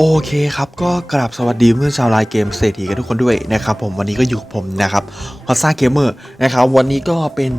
โอเคครับก็กราบสวัสดีเพื่อนชาวไลน์เกมเศรษฐีกันทุกคนด้วยนะครับผมวันนี้ก็อยู่กับผมนะครับฮอตซ่าเกมเมอร์นะครับวันนี้ก็เป็น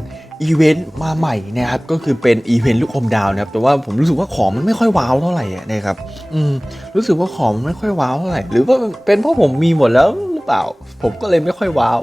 อีเวนต์มาใหม่นะครับก็คือเป็นอีเวนต์ลูกอมดาวนะครับแต่ว่าผมรู้สึกว่าของมันไม่ค่อยว้าวเท่าไหร่นะครับอืมรู้สึกว่าของมันไม่ค่อยว้าวเท่าไหร่หรือว่าเป็นเพราะผมมีหมดแล้วหรือเปล่า ผมก็เลยไม่ค่อยว้าว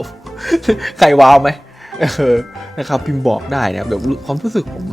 ใครว้าวไหมนะครับพิมพ์บอกได้นะครับแบบความรู้สึกผม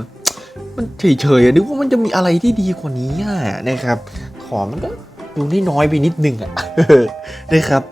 มันเฉยๆอะนึกว่ามันจะมีอะไรที่ดีกว่านี้นะครับ ของมันก็ ดูนี่น้อยไปนิดนึงอะนะครับ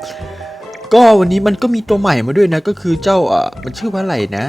ก็วันนี้มันก็มีตัวใหม่มาด้วยนะ ก็คือเจ้าอ่อมันชื่อว่าอะไรนะ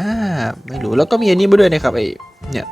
ไม่รู้แล้วก็มีอันนี้มาด้วยนะครับไอเนี่ย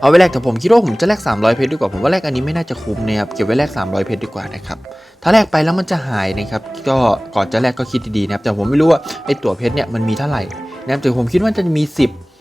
เอาไว้แลกแต่ผมคิดว่าผมจะแลก300 เพชรดีกว่าผมว่าแลกอันนี้ไม่น่าจะคุ้มนะครับเก็บไว้แลก300 เพชรดีกว่านะครับถ้าแลกไปแล้วมันจะหายนะครับก็ก่อนจะแลกก็คิดดีๆนะครับแต่ผมไม่รู้ว่าไอ้ตั๋วเพชรเนี่ยมันมีเท่าไหร่นะครับแต่ผมคิดว่าจะมี 10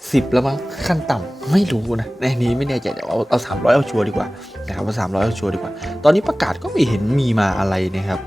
10แล้วมั้งขั้นต่ำไม่รู้นะในนี้ไม่แน่ใจเดี๋ยวเอาเอา300เอาชัวร์ดีกว่านะครับเอา300เอาชัวร์ดีกว่า ตอนนี้ประกาศก็ไม่เห็นมีมาอะไรนะครับ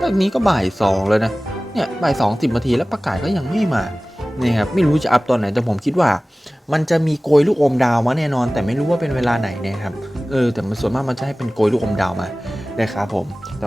ตอนนี้ก็บ่ายสองแล้วนะเนี่ยบ่ายสองสิบนาทีแล้วประกาศก็ยังไม่มานี่ครับไม่รู้จะอัพตอนไหนแต่ผมคิดว่า มันจะมีโกยลูกอมดาวมาแน่นอน แต่ไม่รู้ว่าเป็นเวลาไหนนะครับเออแต่มันส่วนมากมันจะให้เป็นโกยลูกอมดาวมานะครับผมแต่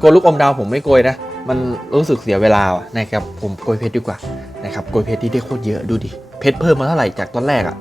โกยลูกอมดาวผมไม่โกยนะมันรู้สึกเสียเวลาอะนะครับผมโกยเพชรดีกว่านะครับโกยเพชรที่ได้โคตรเยอะดูดิ เพชรเพิ่มมาเท่าไหร่จากตอนแรกอะ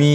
มี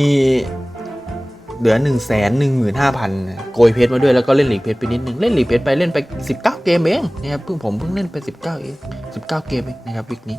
เหลือ1นึ่งแสนหนึ่งหมื่นห้าพันโกยเพชรมาด้วยแล้วก็เล่นหลีกเพชรไปนิดนึงเล่นหลีกเพชรไปเล่นไป 19 เกมเองนะครับเพิ่งผมเพิ่งเล่นไป 19เอง19 เกมเองนะครับวิกนี้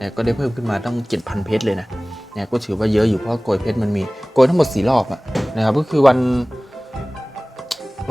นะก็ได้เพิ่มขึ้นมาต้อง 7,000 เพชรเลยนะนะก็ถือว่าเยอะอยู่เพราะโกยเพชรมันมีโกยทั้งหมด 4 รอบอะนะครับก็คือวัน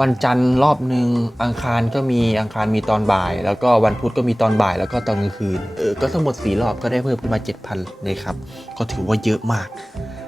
วันจันทร์รอบหนึ่งอังคารก็มีอังคารมีตอนบ่าย แล้วก็วันพุธก็มีตอนบ่าย แล้วก็ตอนกลางคืนเออก็ทั้งหมด4รอบก็ได้เพิ่มขึ้นมา 7,000นะครับก็ถือว่าเยอะมาก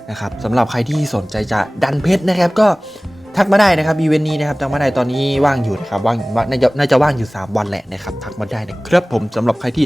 นะครับสำหรับใครที่สนใจจะดันเพชรนะครับก็ทักมาได้นะครับอีเวนต์นี้นะครับทักมาได้ตอนนี้ว่างอยู่นะครับว่างน่าจะน่าจะว่างอยู่ 3 วันแหละนะครับทักมาได้นะครับผมสำหรับใครที่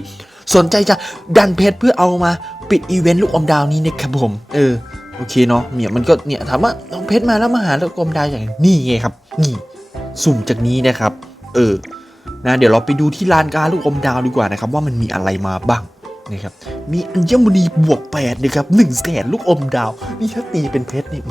สนใจจะดันเพชรเพื่อเอามาปิดอีเวนต์ลูกอมดาวนี้นะครับผมเออโอเคเนาะเนี่ยมันก็เนี่ยถามว่าเอาเพชรมาแล้วมาหาลูกอมดาวอย่างนี่ไงครับนี่ สุ่มจากนี้นะครับ เออนะเดี๋ยวเราไปดูที่ลานการลูกอมดาวดีกว่านะครับ ว่ามันมีอะไรมาบ้างนะครับมีอัญมณีบวกแปดนะครับหนึ่งแสนลูกอมดาว นี่ถ้าตีเป็นเพชรนี่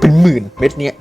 เป็นหมื่นเม็ดเนี้ย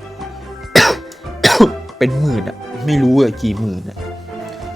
เป็นหมื่นอะไม่รู้อะกี่หมื่นอะ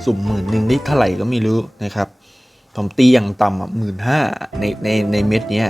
สุ่มหมื่นหนึ่งได้เท่าไหร่ก็ไม่รู้นะครับผมตีอย่างต่ำอะหมื่นห้าในในในเม็ดเนี้ย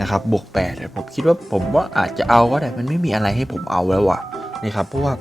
นะครับบวกแปดผมคิดว่าผมว่าอาจจะเอาก็ได้มันไม่มีอะไรให้ผมเอาแล้วว่ะ นะครับเพราะว่า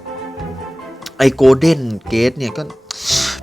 ไอโกลเด้นเกตเนี่ยก็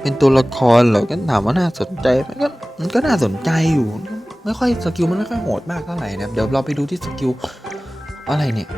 เป็นตัวละครเหรอก็ถามว่าน่าสนใจมันก็มันก็น่าสนใจอยู่ ไม่ค่อยสกิลมันไม่ค่อยโหดมากเท่าไหร่นะเดี๋ยวเราไปดูที่สกิลอะไรเนี่ย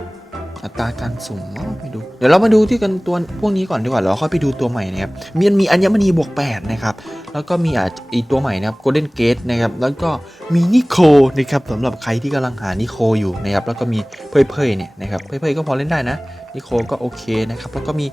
อัตราการสุ่มเราไปดู เดี๋ยวเรามาดูที่กันตัวพวกนี้ก่อนดีกว่าแล้วค่อยไปดูตัวใหม่นะครับมีมีอัญมณีบวก8นะครับแล้วก็มีอาจอีกตัวใหม่นะครับ Golden Gate นะครับแล้วก็มีนิโคนะครับสำหรับใครที่กำลังหานิโคอยู่นะครับแล้วก็มีเพยเพยเนี่ยนะครับเพยเพยก็พอเล่นได้นะนิโคก็โอเคนะครับแล้วก็มี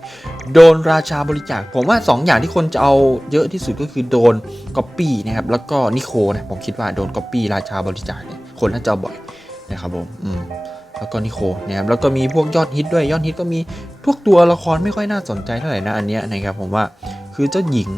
โดนราชาบริจาค ผมว่า 2 อย่างที่คนจะเอาเยอะที่สุดก็คือโดนก๊อปปี้นะครับแล้วก็นิโคนะผมคิดว่าโดนก๊อปปี้ราชาบริจาคเนี่ยคนน่าจะบ่อยนะครับผมอืม แล้วก็นิโคนะครับแล้วก็มีพวกยอดฮิตด้วยยอดฮิตก็มีพวกตัวละครไม่ค่อยน่าสนใจเท่าไหร่นะอันเนี้ยนะครับผมว่าคือเจ้าหญิง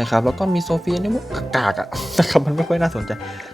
นะครับแล้วก็มีโซเฟียนี่มุกกากๆอะนะครับมันไม่ค่อยน่าสนใจ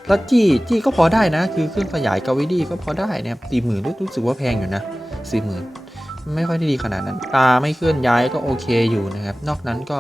แล้วจี้จี้ก็พอได้นะ คือเครื่องขยายกาวิดี้ก็พอได้นะครับสี่หมื่นรู้สึกว่าแพงอยู่นะสี่หมื่น ไม่ค่อยได้ดีขนาดนั้น ตาไม่เคลื่อนย้ายก็โอเคอยู่นะครับ นอกนั้นก็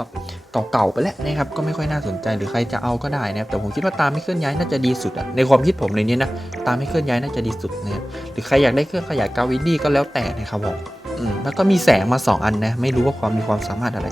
เก่าๆไปแล้วนะครับ ก็ไม่ค่อยน่าสนใจหรือใครจะเอาก็ได้นะครับ แต่ผมคิดว่าตาไม่เคลื่อนย้ายน่าจะดีสุดอะในความคิดผมเลยเนี่ยนะ ตาไม่เคลื่อนย้ายน่าจะดีสุดนะครับ หรือใครอยากได้เครื่องขยายกาวิดี้ก็แล้วแต่นะครับผมอืมแล้วก็มีแสงมา 2 อันนะ ไม่รู้ว่าความมีความสามารถอะไร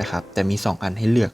นะครับ แต่มี 2 อันให้เลือก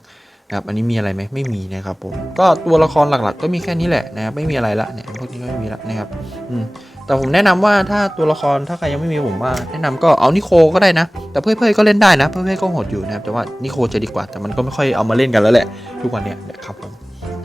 นะครับ อันนี้มีอะไรไหมไม่มีนะครับผม ก็ตัวละครหลักๆ ก็มีแค่นี้แหละนะครับ ไม่มีอะไรละเนี่ย พวกนี้ก็ไม่มีละนะครับ อืม แต่ผมแนะนำว่าถ้าตัวละครถ้าใครยังไม่มีผมว่าแนะนำก็เอานิโคก็ได้นะ แต่เพื่อนๆก็เล่นได้นะเพื่อนๆก็โหดอยู่นะครับแต่ว่านิโคจะดีกว่า แต่มันก็ไม่ค่อยเอามาเล่นกันแล้วแหละ ทุกวันเนี้ยนะครับผม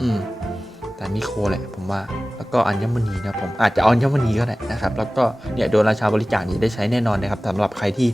อืมแต่นิโคแหละผมว่าแล้วก็อัญมณีนะผมอาจจะเอาอัญมณีก็ได้นะครับ แล้วก็เนี่ยโดนราชาบริจาคนี้ได้ใช้แน่นอนนะครับสำหรับใครที่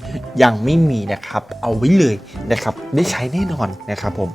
ยังไม่มีนะครับ เอาไว้เลยนะครับ ได้ใช้แน่นอนนะครับผม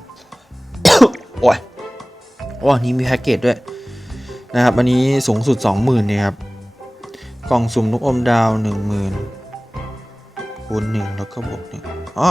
โอ้ยโอ้อันนี้มีแพ็กเกจด้วยนะครับอันนี้สูงสุด 20,000เนี่ยครับ กล่องสุ่มนกอมดาว 10,000คูณ1แล้วก็บวกหนึ่งอ๋อ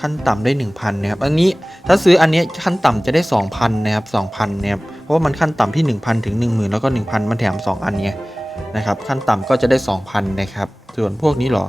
ขั้นต่ำได้ 1,000นะครับอันนี้ถ้าซื้ออันนี้ขั้นต่ำจะได้ 2,000นะครับ2,000นะครับเพราะว่ามันขั้นต่ำที่ 1,000 ถึง 10,000 แล้วก็ 1,000 มันแถม 2 อันไงนะครับขั้นต่ำก็จะได้ 2,000นะครับส่วนพวกนี้หรอ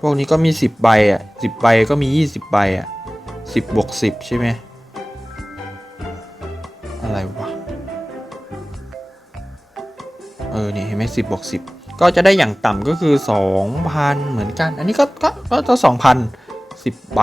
พวกนี้ก็มีสิบใบอะสิบใบก็มียี่สิบใบอะสิบบวกสิบใช่ไหมอะไรวะ เออเนี่ยเห็นไหมสิบบวกสิบ ก็จะได้อย่างต่ำก็คือสองพันเหมือนกัน อันนี้ก็ก็ก็ก็สองพันสิบใบ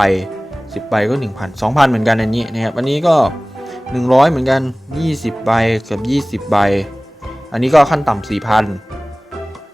สิบใบก็หนึ่งพันสองพันเหมือนกันอันนี้นะครับอันนี้ก็หนึ่งร้อยเหมือนกันยี่สิบใบเกือบยี่สิบใบอันนี้ก็ขั้นต่ำสี่พัน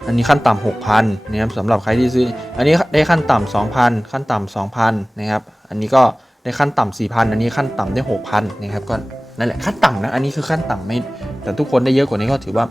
อันนี้ขั้นต่ำหกพันนะครับสำหรับใครที่ซื้อ อันนี้ได้ขั้นต่ำสองพันขั้นต่ำสองพันนะครับอันนี้ก็ได้ขั้นต่ำสี่พันอันนี้ขั้นต่ำได้หกพันนะครับก็นั่นแหละขั้นต่ำนะอันนี้คือขั้นต่ำไม่ แต่ทุกคนได้เยอะกว่านี้ก็ถือว่า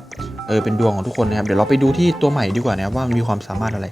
เออเป็นดวงของทุกคนนะครับเดี๋ยวเราไปดูที่ตัวใหม่ดีกว่านะครับว่ามันมีความสามารถอะไร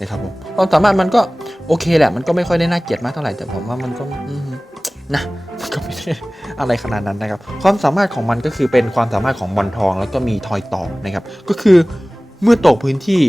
นะครับผมความสามารถมันก็โอเคแหละมันก็ไม่ค่อยได้น่าเกลียดมากเท่าไหร่แต่ผมว่ามันก็นะมันก็ไม่ได้อะไรขนาดนั้นนะครับ ความสามารถของมันก็คือเป็นความสามารถของบอลทอง แล้วก็มีทอยต่อนะครับ ก็คือเมื่อตกพื้นที่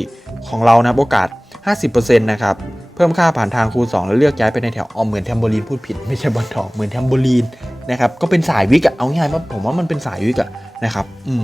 ของเรานะโอกาส 50%นะครับเพิ่มค่าผ่านทางคูณ2แล้วเลือกย้ายไปในแถวออมเหมือนแทมโบลีนพูดผิดไม่ใช่บอลทองเหมือนแทมโบลีนนะครับก็เป็นสายวิกอะเอาง่ายๆว่าผมว่ามันเป็นสายวิกอะ นะครับอืม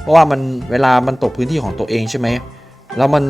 เพราะว่ามันเวลามันตกพื้นที่ของตัวเองใช่ไหมแล้วมัน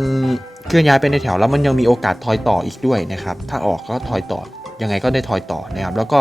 เคลื่อนย้ายไปในแถวแล้วมันยังมีโอกาสทอยต่ออีกด้วยนะครับ ถ้าออกก็ทอยต่อยังไงก็ได้ทอยต่อนะครับ แล้วก็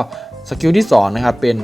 สกิลที่2นะครับเป็น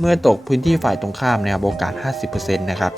เมื่อตกพื้นที่ฝ่ายตรงข้ามนะครับโอกาส 50%นะครับ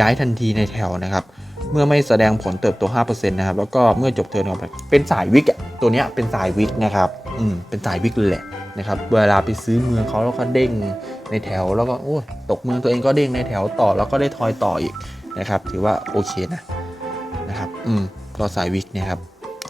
ย้ายทันทีในแถวนะครับ เมื่อไม่แสดงผลเติบโต 5%นะครับ แล้วก็เมื่อจบเทิร์นออกไปเป็นสายวิกอะตัวเนี้ยเป็นสายวิกนะครับ อืม เป็นสายวิกเลยแหละนะครับ เวลาไปซื้อเมืองเขาแล้วก็เด้งในแถว แล้วก็โอ้ยตกเมืองตัวเองก็เด้งในแถวต่อ แล้วก็ได้ทอยต่ออีกนะครับ ถือว่าโอเคนะ นะครับ อืม ก็สายวิกเนะครับ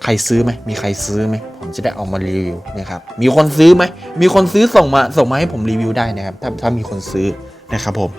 ใครซื้อไหม มีใครซื้อไหม ผมจะได้เออกมารีวิวนะครับ มีคนซื้อไหม มีคนซื้อส่งมา ส่งมาให้ผมรีวิวได้นะครับ ถ้าถ้ามีคนซื้อนะครับผม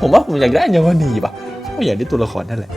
ผมว่าผมอยากได้ยาวนีป่ะ ก็อยากได้ตัวละครนั่นแหละ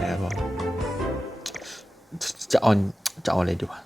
นะครับจะเอาจะเอาอะไรดีวะ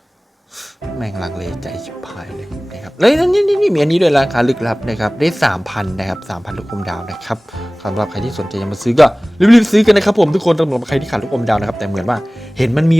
แม่งลังเลใจชิบหายเลยนะครับเลยนี่นี่นี่มีอันนี้ด้วยราคาลึกลับนะครับได้สามพันนะครับสามพันลูกอมดาวนะครับสำหรับใครที่สนใจจะมาซื้อก็รีบๆซื้อกันนะครับผมทุกคนสำหรับใครที่ขาดลูกอมดาวนะครับแต่เหมือนว่าเห็นมันมี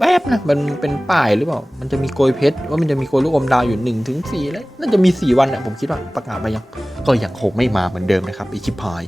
แวบๆนะมันเป็นป้ายหรือเปล่า มันจะมีโกยเพชรว่ามันจะมีโกยลูกอมดาวอยู่1นถึงสแล้วน่าจะมีสี่วันนะผมคิดว่าประกาศไปยัง ก็ยังคงไม่มาเหมือนเดิมนะครับอีชิพาย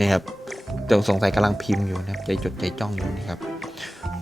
นะครับแต่สงสัยกำลังพิมพ์อยู่นะครับใจจดใจจ้องอยู่นะครับ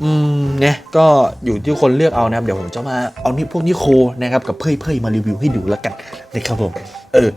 อืมเนี่ยก็อยู่ที่คนเลือกเอานะครับเดี๋ยวผมจะมาเอานี่พวกนิโคนะครับกับเพื่อยเพื่อยมารีวิวให้ดูแล้วกันนะครับผมเออ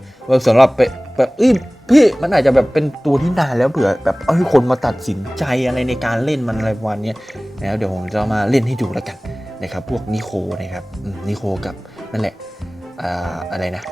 สำหรับไปแบบเอ้ยพี่มันอาจจะแบบเป็นตัวที่นานแล้วเผื่อแบบเอาให้คนมาตัดสินใจอะไรในการเล่นมันอะไรประมาณเนี้ยนะครับเดี๋ยวผมจะมาเล่นให้ดูแล้วกันนะครับพวกนิโคนะครับนิโคกับนั่นแหละอ่าอะไรนะ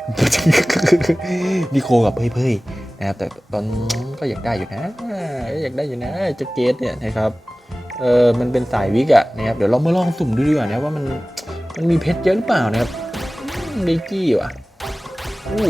นิโคกับเพื่อยเพื่อยนะครับแต่ตอนก็อยากได้อยู่นะอยากได้อยู่นะจะเกตเนี่ยนะครับ เออมันเป็นสายวิกอะนะครับเดี๋ยวเรามาลองสุ่มดูดีกว่านะว่ามันมันมีเพชรเยอะหรือเปล่านะครับดีกี้ว่ะอู้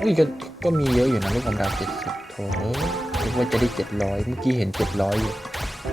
อุ้ยก็ก็มีเยอะอยู่นะลูกความดาวเจ็ดสิบโถเอ้ยคิดว่าจะได้เจ็ดร้อยเมื่อกี้เห็นเจ็ดร้อยอยู่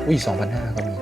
อุ้ยสองพันห้าก็มี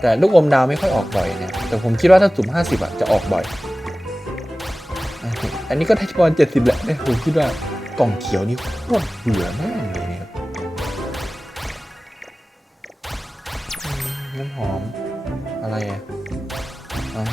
แต่ลูกอมดาวไม่ค่อยออกบ่อยเนี่ยแต่ผมคิดว่าถ้าสุ่มห้าสิบอะจะออกบ่อยอันนี้ก็ได้ประมาณเจ็ดสิบแหละผมคิดว่ากล่องเขียวนี่โคตรเบื่อแม่เลยเนี่ย น้ำหอม อะไรอะ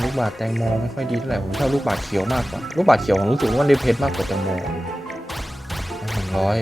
ลูกบาศก์แตงโมไม่ค่อยดีเท่าไหร่ผมชอบลูกบาศก์เขียวมากกว่า ลูกบาศก์เขียวผมรู้สึกว่ามันได้เพชรมากกว่าแตงโมหนึ่งร้อย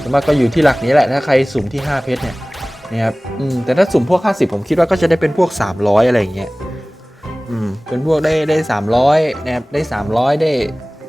ส่วนมากก็อยู่ที่หลักนี้แหละ ถ้าใครสุ่มที่ 5 เพชรเนี่ยนะครับอืมแต่ถ้าสุ่มพวก 50 ผมคิดว่าก็จะได้เป็นพวก 300 อะไรอย่างเงี้ยอืมเป็นพวกได้ได้ 300นะครับได้ 300 ได้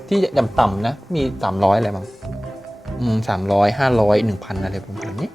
ที่ต่ำๆนะ มี 300 อะไรบ้างอืม300 500 1,000อะไรประมาณนี้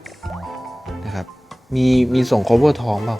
มีมีส่ง cover ทองเปล่า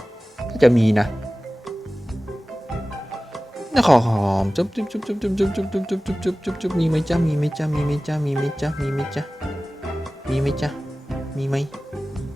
จะมีนะนะขอหอมจุ๊บจุ๊บจุ๊บจุ๊บจุ๊บจุ๊บจุ๊บจุ๊บจุ๊บจุ๊บจุ๊บจุ๊บจุ๊บมีไหมจ้ามีไหมจ้ามีไหมจ้ามีไหมจ้ามีไหมจ้ามีไหมจ้ามีไหม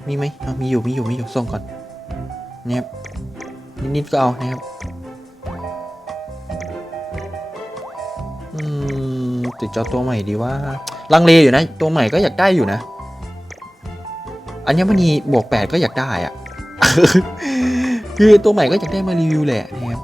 มีไหมเอามีอยู่มีอยู่มีอยู่ส่งก่อนนะครับนิดๆก็เอานะครับอืมติดจอตัวใหม่ดีว่าลังเลอยู่นะ ตัวใหม่ก็อยากได้อยู่นะ อัญมณีบวกแปดก็อยากได้อะคือตัวใหม่ก็อยากได้มารีวิวแหละนะครับ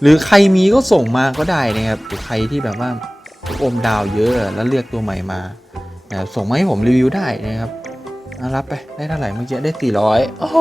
หรือใครมีก็ส่งมาก็ได้นะครับหรือใครที่แบบว่าอมดาวเยอะแล้วเลือกตัวใหม่มาส่งมาให้ผมรีวิวได้นะครับรับไปได้เท่าไหร่เมื่อกี้ได้400โอ้โห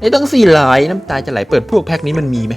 ได้ตั้ง400น้ำตาจะไหลเปิดพวกแพ็คนี้มันมีไหม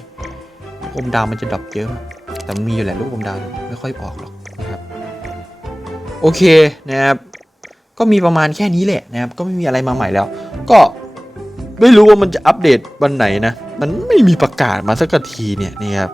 อมดาวมันจะดรอปเยอะมากแต่มันมีอยู่แหละลูกอมดาวไม่ค่อยออกหรอกนะครับ โอเคนะครับ ก็มีประมาณแค่นี้แหละนะครับ ก็ไม่มีอะไรมาใหม่แล้ว ก็ไม่รู้ว่ามันจะอัปเดตวันไหนนะ มันไม่มีประกาศมาสักทีเนี่ยนี่ครับ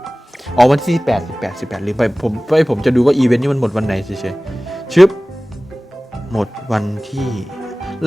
อ๋อวันที่แปดสิบแปดสิบแปดลืมไปผมไปผมจะดูว่าอีเวนต์นี้มันหมดวันไหนเฉยๆชึบหมดวันที่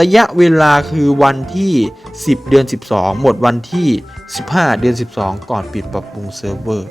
ระยะเวลาคือวันที่ 10 เดือน 12 หมดวันที่ 15 เดือน 12 ก่อนปิดปรับปรุงเซิร์ฟเวอร์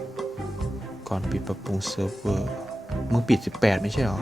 ก่อนปิดปรับปรุงเซิร์ฟเวอร์มึงปิด 18 ไม่ใช่หรอ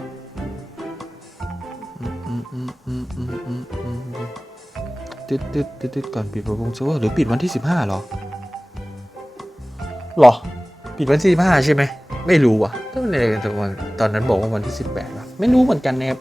อืมอืมอืมอืมอืมตึ๊ดตึ๊ดตึ๊ดตึ๊ดก่อนปิดปรับปรุงเซิร์ฟเวอร์หรือปิดวันที่15เหรอหรอ ปิดวันที่15ใช่ไหมไม่รู้ว่ะถ้ามันอะไรกันตอนตอนนั้นบอกว่าวันที่18ว่ะไม่รู้เหมือนกันนะครับ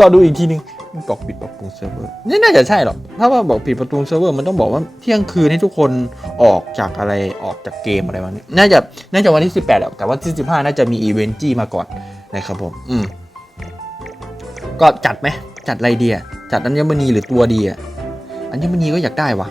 รอดูอีกทีนึงบอกปิดปรับปรุงเซิร์ฟเวอร์นี่น่าจะใช่หรอกถ้าว่าบอกปิดปรับปรุงเซิร์ฟเวอร์มันต้องบอกว่าเที่ยงคืนให้ทุกคนออกจากอะไรออกจากเกมอะไรวะเนี่ยน่าจะน่าจะวันที่18แหละแต่ว่าที่15น่าจะมีอีเวนต์จี้มาก่อนนะครับผม อืม ก็จัดไหมจัดไรเดีอะจัดอัญมณีหรือตัวดีอะอัญมณีก็อยากได้วะ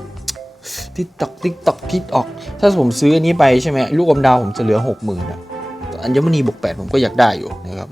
ทิกตอกทิกตอกทิกออก ถ้าผมซื้ออันนี้ไปใช่ไหมลูกอมดาวผมจะเหลือหกหมื่นอะอัญมณีบวกแปดผมก็อยากได้อยู่นะครับ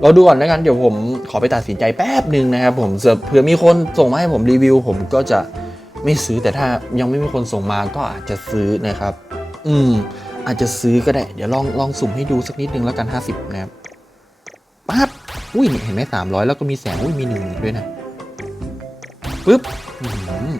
เราดูก่อนนะกันเดี๋ยวผมขอไปตัดสินใจแป๊บหนึ่งนะครับผมเผื่อมีคนส่งมาให้ผมรีวิว ผมก็จะไม่ซื้อแต่ถ้ายังไม่มีคนส่งมาก็อาจจะซื้อนะครับ อืมอาจจะซื้อก็ได้ เดี๋ยวลองลองสุ่มให้ดูสักนิดนึงแล้วกัน 50 นะครับ อุ้ยเห็นไหมสามร้อยแล้วก็มีแสงอุ้ยมีหนึ่งด้วยนะปึ๊บ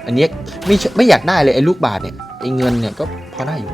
อันนี้ไม่ไม่อยากได้เลยไอ้ลูกบาทเนี่ยไอ้เงินเนี่ยก็พอได้อยู่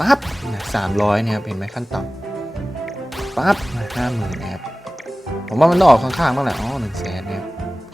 ปั๊บสามร้อยนะครับเห็นไหมขั้นต่ำปั๊บห้าหมื่นนะครับผมว่ามันต้องออกข้างๆบ้างแหละอ๋อหนึ่งแสนนะครับ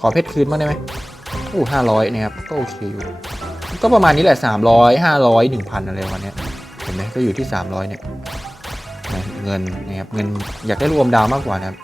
ขอเพชรคืนบ้างได้ไหมโอ้ห้าร้อยนะครับก็โอเคอยู่ก็ประมาณนี้แหละสามร้อยห้าร้อยหนึ่งพันอะไรประมาณนี้เห็นไหมก็อยู่ที่สามร้อยเนี่ยเงินนะครับเงินอยากได้รวมดาวมากกว่านะครับ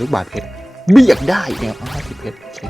ลูกบาทเพชรไม่ยกได้เนี่ยห้าสิบเพชรโอเค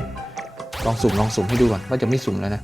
ลองสุ่มลองสุ่มให้ดูก่อนว่าจะไม่สุ่มแล้วนะ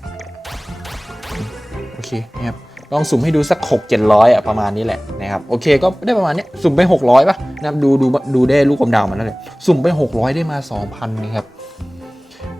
โอเคนะครับลองสุ่มให้ดูสักหกเจ็ดร้อยอะประมาณนี้แหละนะครับโอเคก็ได้ประมาณนี้สุ่มไปหกร้อยป่ะนะครับดูดูดูได้ลูกกลมดาวมาแล้วเลยสุ่มไปหกร้อยได้มาสองพันนะครับ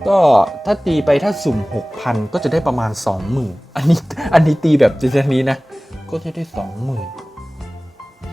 ก็ถ้าตีไปถ้าสุ่มหกพันก็จะได้ประมาณสองหมื่นอันนี้อันนี้ตีแบบเจนนี้นะ ก็จะได้สองหมื่น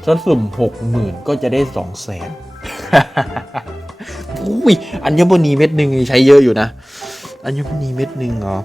ถ้าสุ่มหกหมื่นก็จะได้ส อุ้ยอัญมณีเม็ดหนึ่งใช้เยอะอยู่นะ อัญมณีเม็ดหนึ่งเหรอ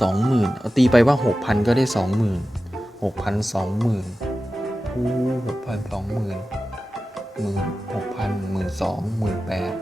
สองหมื่นเอาตีไปว่าหกพันก็ได้สองหมื่นหกพันสองหมื่นอู้หกพันสองหมื่นหมื่นหกพันหมื่นสองหมื่นแปด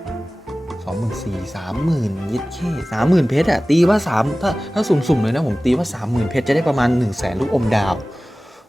สองหมื่นสี่สามหมื่นยิดเข้สามหมื่นเพชรอะตีว่าสามถ้าถ้าสุ่มๆเลยนะผมตีว่าสามหมื่นเพชรจะได้ประมาณหนึ่งแสนลูกอมดาว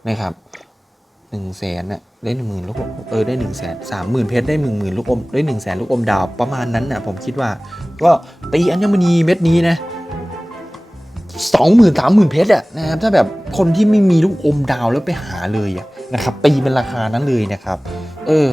นะครับ หนึ่งแสนอะได้หนึ่งหมื่นลูกอมเออได้หนึ่งแสนสามหมื่นเพชรได้หนึ่งหมื่นลูกอมได้หนึ่งแสนลูกอมดาวประมาณนั้นน่ะผมคิดว่า ก็ตีอัญมณีเม็ดนี้นะสองหมื่นสามหมื่นเพชรอะนะครับถ้าแบบคนที่ไม่มีลูกอมดาวแล้วไปหาเลยอะนะครับตีเป็นราคานั้นเลยนะครับ เออ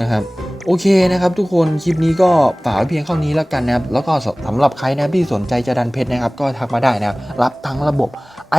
นะครับ โอเคนะครับทุกคนคลิปนี้ก็ฝากไว้เพียงเท่านี้แล้วกันนะครับแล้วก็สำหรับใครนะที่สนใจจะดันเพชรนะครับ ก็ทักมาได้นะครับรับทั้งระบบ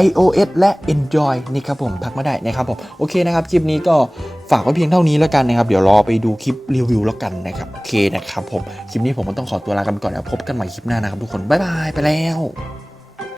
iOS และ Android นี่ครับผมทักมาได้นะครับผมโอเคนะครับคลิปนี้ก็ฝากไว้เพียงเท่านี้แล้วกันนะครับ เดี๋ยวรอไปดูคลิปรีวิวแล้วกันนะครับโอเคนะครับผมคลิปนี้ผมก็ต้องขอตัวลากันไปก่อนแล้วพบกันใหม่คลิปหน้านะครับทุกคนบ๊ายบายไปแล้ว